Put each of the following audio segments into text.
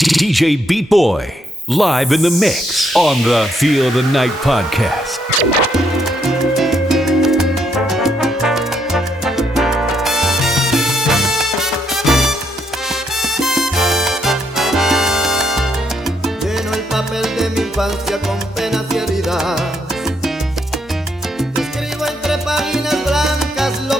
DJ Beat Boy, live in the mix on the Feel the Night podcast.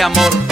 amor.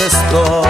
esto.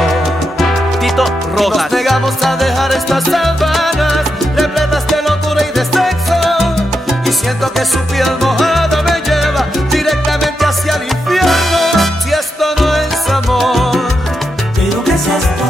Tito Rojas. Nos negamos a dejar estas sabanas repletas de locura y de sexo. Y siento que su piel mojada me lleva directamente hacia el infierno. Si esto no es amor, ¿pero qué es esto?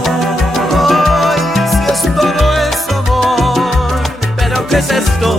Ay, si esto no es amor, ¿pero qué es esto?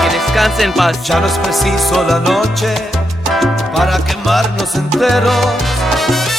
Que descanse en paz. Ya no es preciso la noche quemarnos enteros.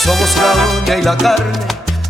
Somos la uña y la carne,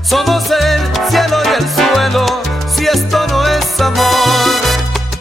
somos el cielo y el suelo. Si esto no es amor,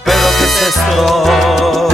pero ¿qué es esto?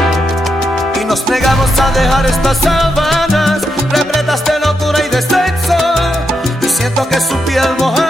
Y nos negamos a dejar estas sábanas repletas de locura y de sexo. Y siento que su piel mojada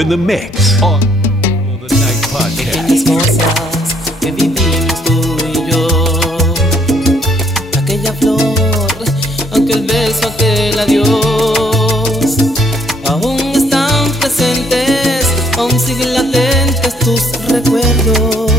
in the mix. Que vivimos tú y yo, aquella flor, beso, aquel aún están presentes, latentes tus recuerdos.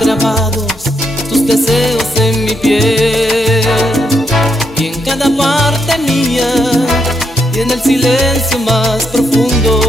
Grabado y en cada parte mía y en el silencio más profundo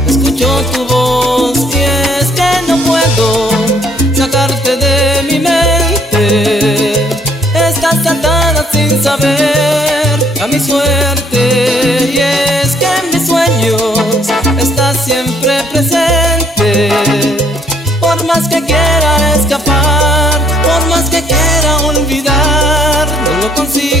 consigo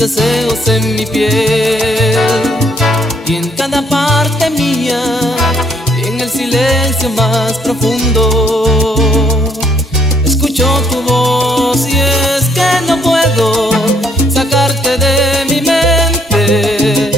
deseos en mi piel y en cada parte mía, y en el silencio más profundo. Escucho tu voz y es que no puedo sacarte de mi mente.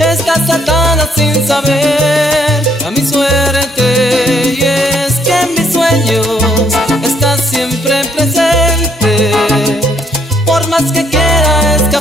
Estás atada sin saber.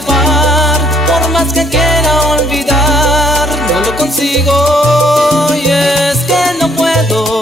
por más que quiera olvidar, no lo consigo y es que no puedo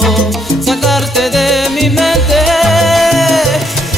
sacarte de mi mente,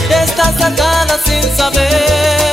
estás sacada sin saber.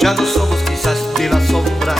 ya no somos quizás ni la sombra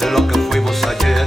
de lo que fuimos ayer.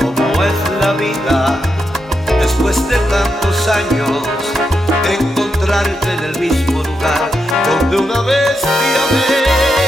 Como es la vida, después de tantos años, encontrarte en el mismo lugar donde una vez te amé.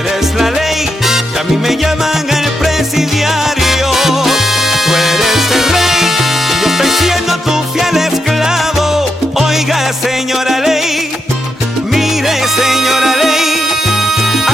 eres la ley, y a mí me llaman el presidiario. Tú eres el rey, y yo estoy siendo tu fiel esclavo. Oiga, señora ley, mire, señora ley,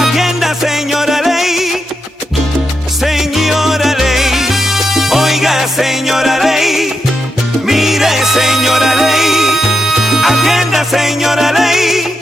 atienda, señora ley, señora ley, oiga, señora ley, mire, señora ley, atienda, señora ley.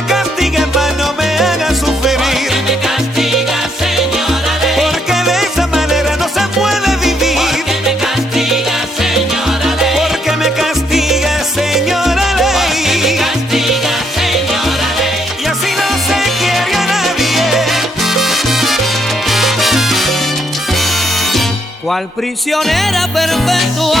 prisionera perpetua.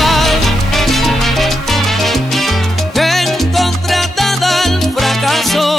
Encontrada al fracaso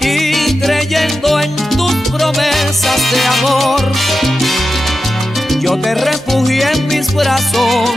y creyendo en tus promesas de amor, yo te refugié en mis brazos.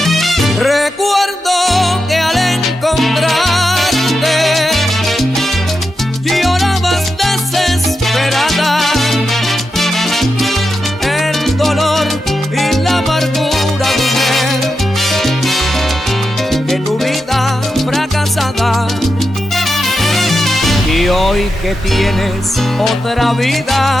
Que tienes otra vida,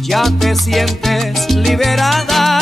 ya te sientes liberada.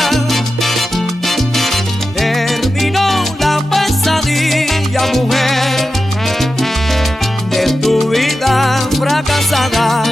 Terminó la pesadilla, mujer, de tu vida fracasada.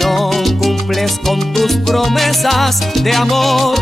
No cumples con tus promesas de amor,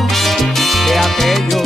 de aquello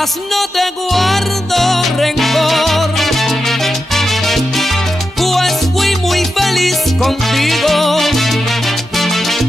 No te guardo rencor, pues fui muy feliz contigo.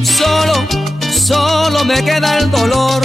Solo, solo me queda el dolor.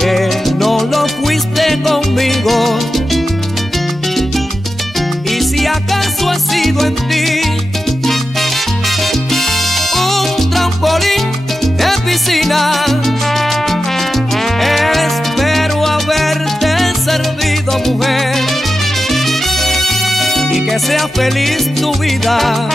Que no lo fuiste conmigo. Y si acaso he sido en ti que sea feliz tu vida.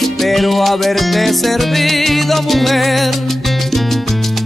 Espero haberte servido, mujer,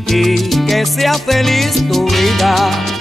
y que sea feliz tu vida.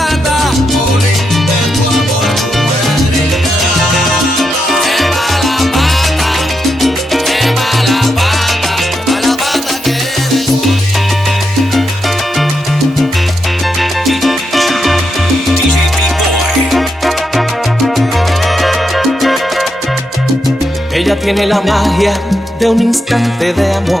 Tiene la magia de un instante de amor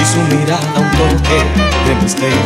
y su mirada un toque de misterio.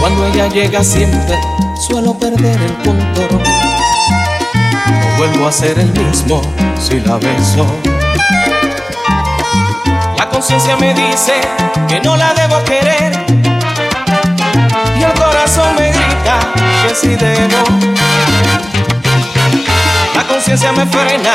Cuando ella llega siempre suelo perder el control. No vuelvo a ser el mismo si la beso. La conciencia me dice que no la debo querer y el corazón me grita que sí debo. Conciencia me frena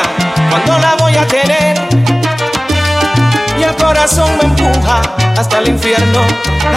cuando la voy a tener. Y el corazón me empuja hasta el infierno,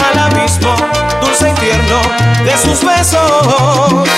al abismo, dulce infierno de sus besos.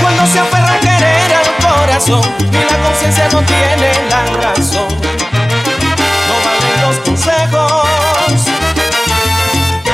Cuando se aferra a querer al corazón y la conciencia no tiene la razón, no valen los consejos.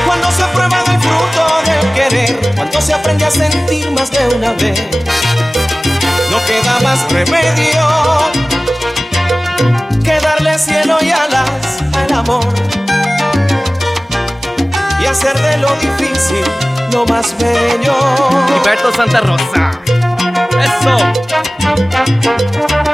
Cuando se prueba del fruto del querer, cuando se aprende a sentir más de una vez, no queda más remedio que darle cielo y alas al amor y hacer de lo difícil lo más bello. Gilberto Santa Rosa. Eso.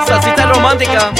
Salsita romántica.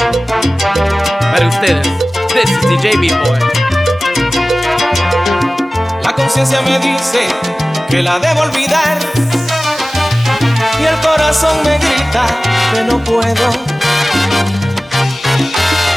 Para ustedes. This is DJ B-Boy. La conciencia me dice que la debo olvidar el corazón me grita que no puedo.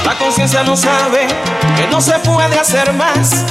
La conciencia no sabe que no se puede hacer más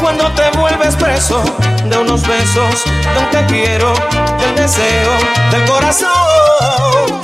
cuando te vuelves preso de unos besos, de un te quiero, del deseo, del corazón.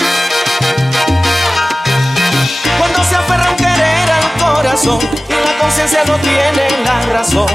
Cuando se aferra un querer al corazón y la conciencia no tiene la razón,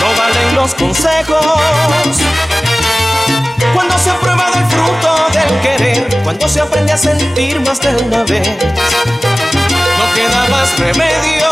no valen los consejos. Se aprende a sentir más de una vez, no queda más remedio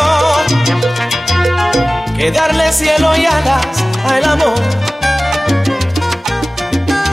que darle cielo y alas al amor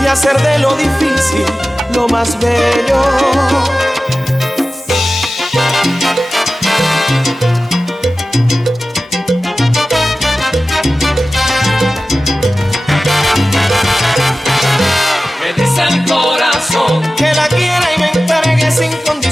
y hacer de lo difícil lo más bello.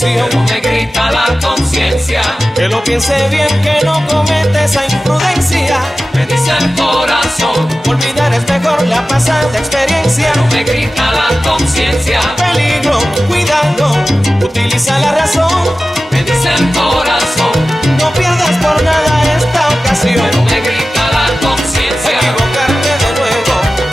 Pero me grita la conciencia, Que lo piense bien, que no comete esa imprudencia. me dice el corazón. Olvidar es mejor la pasada experiencia. Pero me grita la conciencia, Peligro, cuidado, utiliza la razón.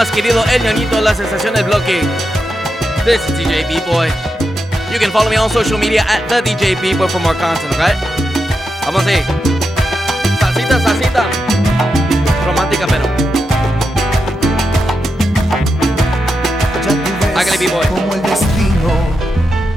Más querido, el ñañito de las sensaciones bloque. This is DJ B-Boy. You can follow me on social media at the DJ B-Boy for more content, okay? Vamos a ir. Salsita, salsita. Romántica, pero. Hágale, B-boy. como el destino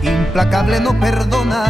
implacable no perdona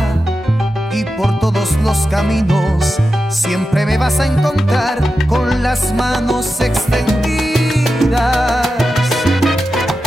y por todos los caminos siempre me vas a encontrar con las manos extendidas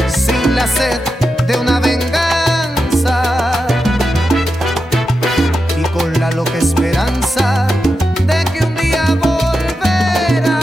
sin la sed de una venganza y con la loca esperanza de que un día volverás.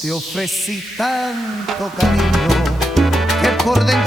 Te ofrecí tanto cariño que por dentro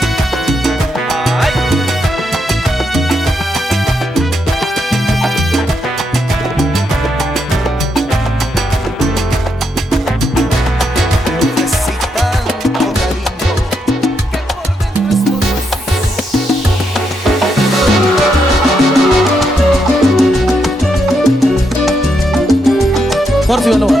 Porfio Loa.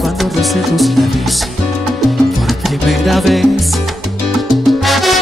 Cuando rocé tus labios por primera vez,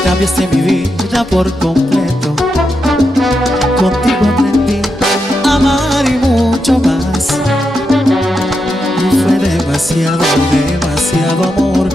cambiaste mi vida por completo. Contigo aprendí a amar y mucho más. Y fue demasiado, demasiado amor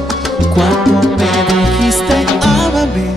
cuando me dijiste ámame.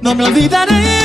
No me olvidaré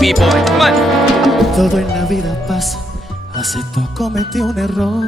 Todo en la vida pasa, acepto cometí un error.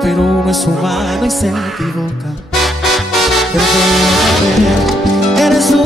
Pero uno es humano y se equivoca. Perdóname, eres tú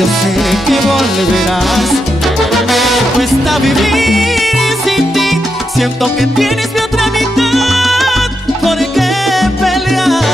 Yo sé que volverás. Me cuesta vivir sin ti. Siento que tienes mi otra mitad. ¿Por qué pelear?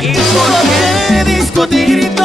¿Y por qué discutir